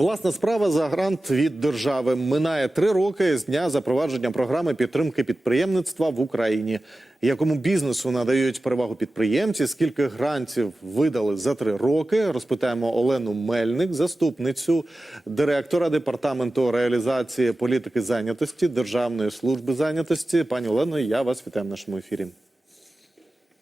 Власна справа за грант від держави минає три роки з дня запровадження програми підтримки підприємництва в Україні. Якому бізнесу надають перевагу підприємці? Скільки грантів видали за три роки? Розпитаємо Олену Мельник, заступницю директора департаменту реалізації політики зайнятості Державної служби зайнятості. Пані Олено, я вас вітаю в нашому ефірі.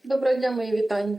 Доброго дня, мої вітання.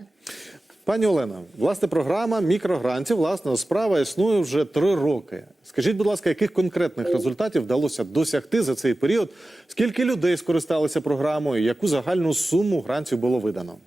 Пані Олена, власне, програма мікрогрантів власна справа існує вже три роки. Скажіть, будь ласка, яких конкретних результатів вдалося досягти за цей період? Скільки людей скористалися програмою? Яку загальну суму грантів було видано?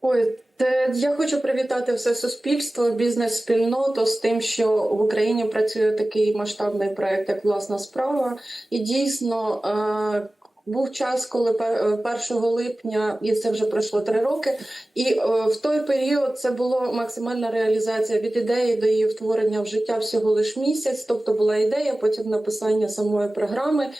Ой, те, я хочу привітати все суспільство, бізнес-спільноту з тим, що в Україні працює такий масштабний проект, як власна справа. І дійсно е, був час, коли пе- е, 1 липня, і це вже пройшло три роки. І е, в той період це була максимальна реалізація від ідеї до її втворення в життя всього лиш місяць. Тобто була ідея, потім написання самої програми,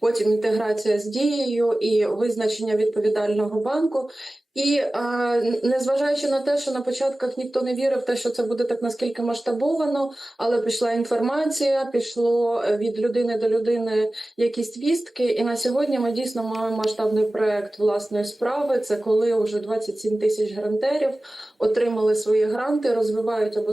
потім інтеграція з дією і визначення відповідального банку. І е, незважаючи на те, що на початках ніхто не вірив, те, що це буде так наскільки масштабовано, але пішла інформація, пішло е, від людини до людини якісь вістки. І на сьогодні ми дійсно маємо масштабний проект власної справи. Це коли вже 27 тисяч грантерів отримали свої гранти, розвивають або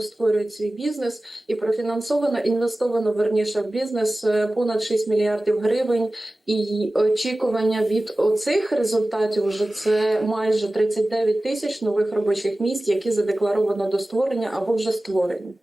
створюють свій бізнес, і профінансовано інвестовано верніше в бізнес е, понад 6 мільярдів гривень. І очікування від оцих результатів вже це майже 39 тисяч нових робочих місць, які задекларовано до створення або вже створені.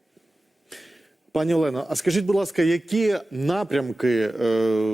Пані Олено, а скажіть, будь ласка, які напрямки е,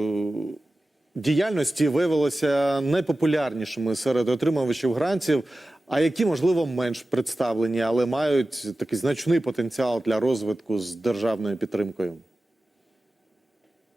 діяльності виявилися найпопулярнішими серед отримувачів грантів, а які, можливо, менш представлені, але мають такий значний потенціал для розвитку з державною підтримкою?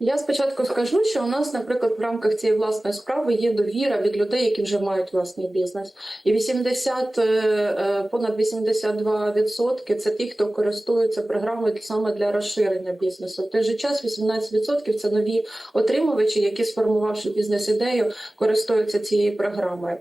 Я спочатку скажу, що у нас, наприклад, в рамках цієї власної справи є довіра від людей, які вже мають власний бізнес. І 80, е, е, понад 82% це ті, хто користується програмою саме для розширення бізнесу. В той же час 18% це нові отримувачі, які сформувавши бізнес-ідею, користуються цією програмою.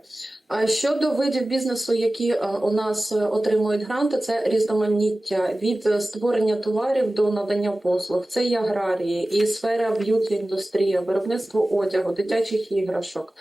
А щодо видів бізнесу, які е, у нас отримують гранти, це різноманіття від створення товарів до надання послуг. Це і аграрії, і сфера б'юті індустрія, виробництво одягу, дитячих іграшок.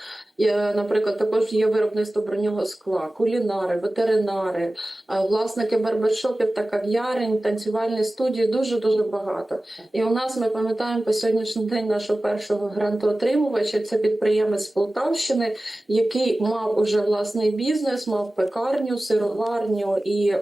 Наприклад, також є виробництво бронього скла, кулінари, ветеринари, е, власники барбершопів та кав'ярень, танцювальні студії. Дуже дуже багато. І у нас ми пам'ятаємо по сьогоднішній день нашого першого грантоотримувача. Це підприємець Полтавщини, який мав уже власний бізнес, мав пекарню, сироварню і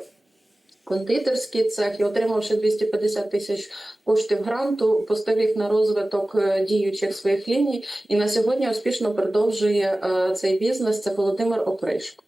кондитерський цех і отримавши 250 тисяч коштів гранту, поставив на розвиток е, діючих своїх ліній. І на сьогодні успішно продовжує е, цей бізнес. Це Володимир Опришко.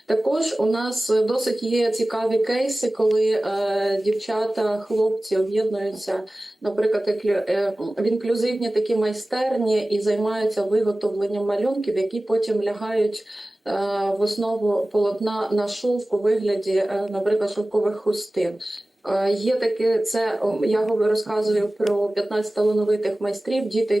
Також у нас досить є цікаві кейси, коли е, дівчата, хлопці об'єднуються, наприклад, е, в інклюзивні такі майстерні і займаються виготовленням малюнків, які потім лягають е, в основу полотна на шовку вигляді, е, наприклад, шовкових хустин. Е, Є таке, це я розказую про 15 талановитих майстрів, діти й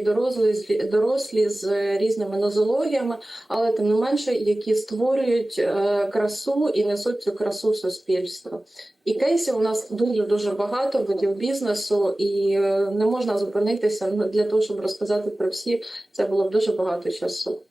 дорослі, дорослі з різними нозологіями, але тим не менше, які створюють е, красу і несуть цю красу в суспільство. І кейсів у нас дуже дуже багато видів бізнесу, і е, не можна зупинитися Ну, для того, щоб розказати про всі. Це було б дуже багато часу.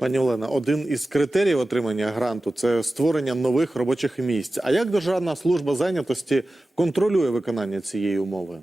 Пані Олена, один із критеріїв отримання гранту це створення нових робочих місць. А як Державна служба зайнятості контролює виконання цієї умови?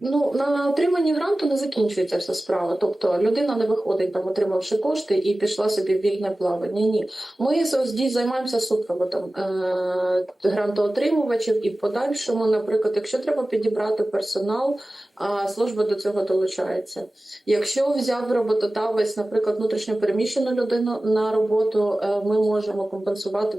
Ну на отриманні гранту не закінчується вся справа. Тобто людина не виходить там, отримавши кошти, і пішла собі в вільне плавання. Ні, ми здесь займаємося супроводом е- грантоотримувачів і в подальшому, наприклад, якщо треба підібрати персонал, а служба до цього долучається. Якщо взяв роботодавець, наприклад, внутрішньопереміщену людину на роботу, е, ми можемо компенсувати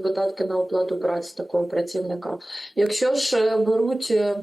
видатки на оплату праці такого працівника. Якщо ж е, беруть е,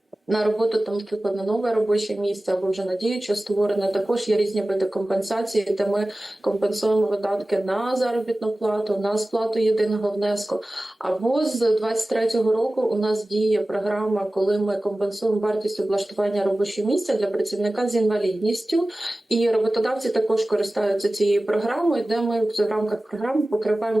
на роботу там, наприклад, на нове робоче місце або вже на діюче створене. Також є різні види компенсації, де ми компенсуємо видатки на заробітну плату, на сплату єдиного внеску. Або з 23-го року у нас діє програма, коли ми компенсуємо вартість облаштування робочого місця для працівника з інвалідністю. І роботодавці також користаються цією програмою, де ми в рамках програми покриваємо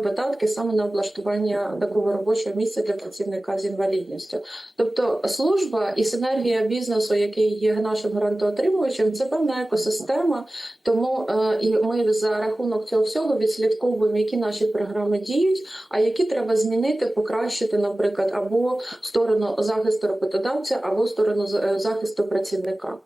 видатки саме на облаштування такого робочого місця для працівника з інвалідністю. Тобто служба і синергія бізнесу, який є нашим грантоотримувачем, це певна екосистема. Тому е, і ми за рахунок цього всього відслідковуємо, які наші програми діють, а які треба змінити, покращити, наприклад, або в сторону захисту роботодавця, або в сторону е, захисту працівника.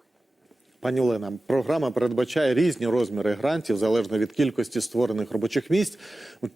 Пані Олена, програма передбачає різні розміри грантів залежно від кількості створених робочих місць.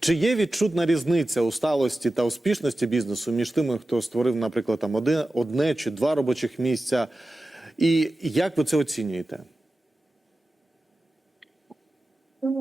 Чи є відчутна різниця у сталості та успішності бізнесу між тими, хто створив, наприклад, там одне, одне чи два робочих місця? І як ви це оцінюєте?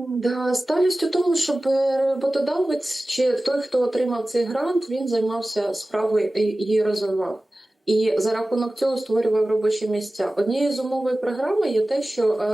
Да, сталість у тому, щоб е, роботодавець чи той, хто отримав цей грант, він займався справою і її розвивав. І за рахунок цього створював робочі місця. Однією з умовою програми є те, що е,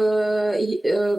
е,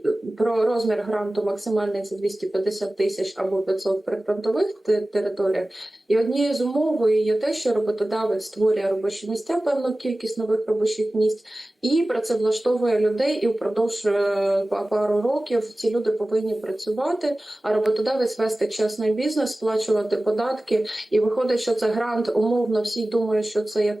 про розмір гранту максимальний це 250 тисяч або 500 при фронтових територіях. І однією з умовою є те, що роботодавець створює робочі місця, певну кількість нових робочих місць, і працевлаштовує людей. І впродовж е, пару років ці люди повинні працювати, а роботодавець вести чесний бізнес, сплачувати податки. І виходить, що це грант. Умовно всі думають, що це як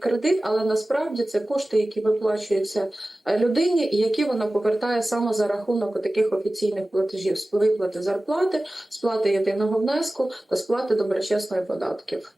кредит, але насправді це кошти, які виплачуються е, людині, і які вона повертає саме за рахунок таких офіційних платежів з виплати зарплати, сплати єдиного внеску та сплати доброчесної податків.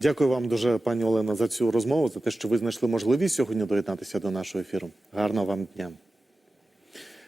Дякую вам дуже, пані Олена, за цю розмову, за те, що ви знайшли можливість сьогодні доєднатися до нашого ефіру. Гарного вам дня.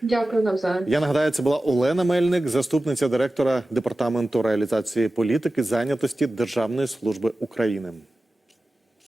Дякую навзаєм. Я нагадаю, це була Олена Мельник, заступниця директора департаменту реалізації політики зайнятості Державної служби України.